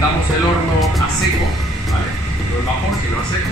calentamos el horno a seco, ¿vale? No en vapor, sino a seco,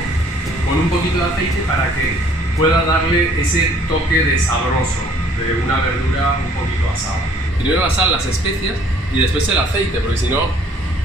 con un poquito de aceite para que pueda darle ese toque de sabroso, de una verdura un poquito asada. Primero la sal, las especias y después el aceite, porque si no,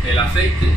el aceite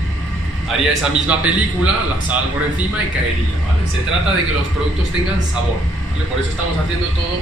haría esa misma película, la sal por encima y caería, ¿vale? Se trata de que los productos tengan sabor, ¿vale? Por eso estamos haciendo todo,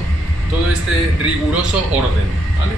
todo este riguroso orden, ¿vale?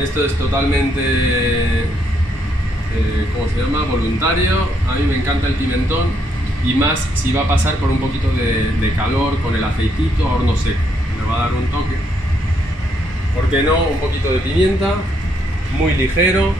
Esto es totalmente, eh, ¿cómo se llama? Voluntario. A mí me encanta el pimentón y más si va a pasar por un poquito de, de calor con el aceitito a horno seco. Me va a dar un toque. ¿Por qué no? Un poquito de pimienta, muy ligero.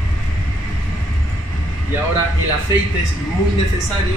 Y ahora el aceite es muy necesario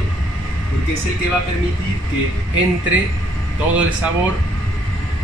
porque es el que va a permitir que entre todo el sabor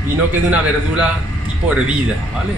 y no quede una verdura tipo hervida, ¿vale?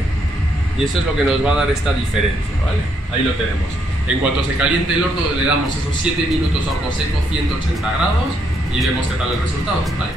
Y eso es lo que nos va a dar esta diferencia, ¿vale? Ahí lo tenemos. En cuanto se caliente el horno, le damos esos 7 minutos a horno seco, 180 grados, y vemos qué tal el resultado, ¿vale?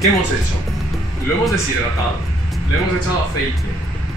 ¿Qué hemos hecho? Lo hemos deshidratado, le hemos echado aceite,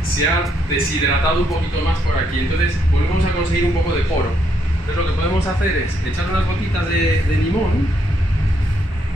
se ha deshidratado un poquito más por aquí, entonces volvemos a conseguir un poco de poro. Entonces lo que podemos hacer es echar unas gotitas de, de limón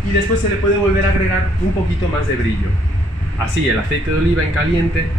y después se le puede volver a agregar un poquito más de brillo. Así el aceite de oliva en caliente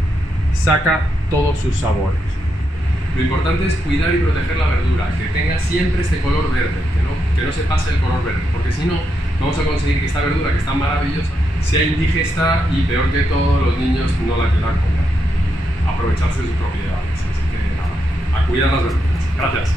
saca todos sus sabores. Lo importante es cuidar y proteger la verdura, que tenga siempre este color verde, que no, que no se pase el color verde, porque si no, vamos a conseguir que esta verdura, que está maravillosa, sea indigesta y peor que todo, los niños no la quieran comer. Aprovecharse de sus propiedades. Así que nada, a cuidar las verduras. Gracias.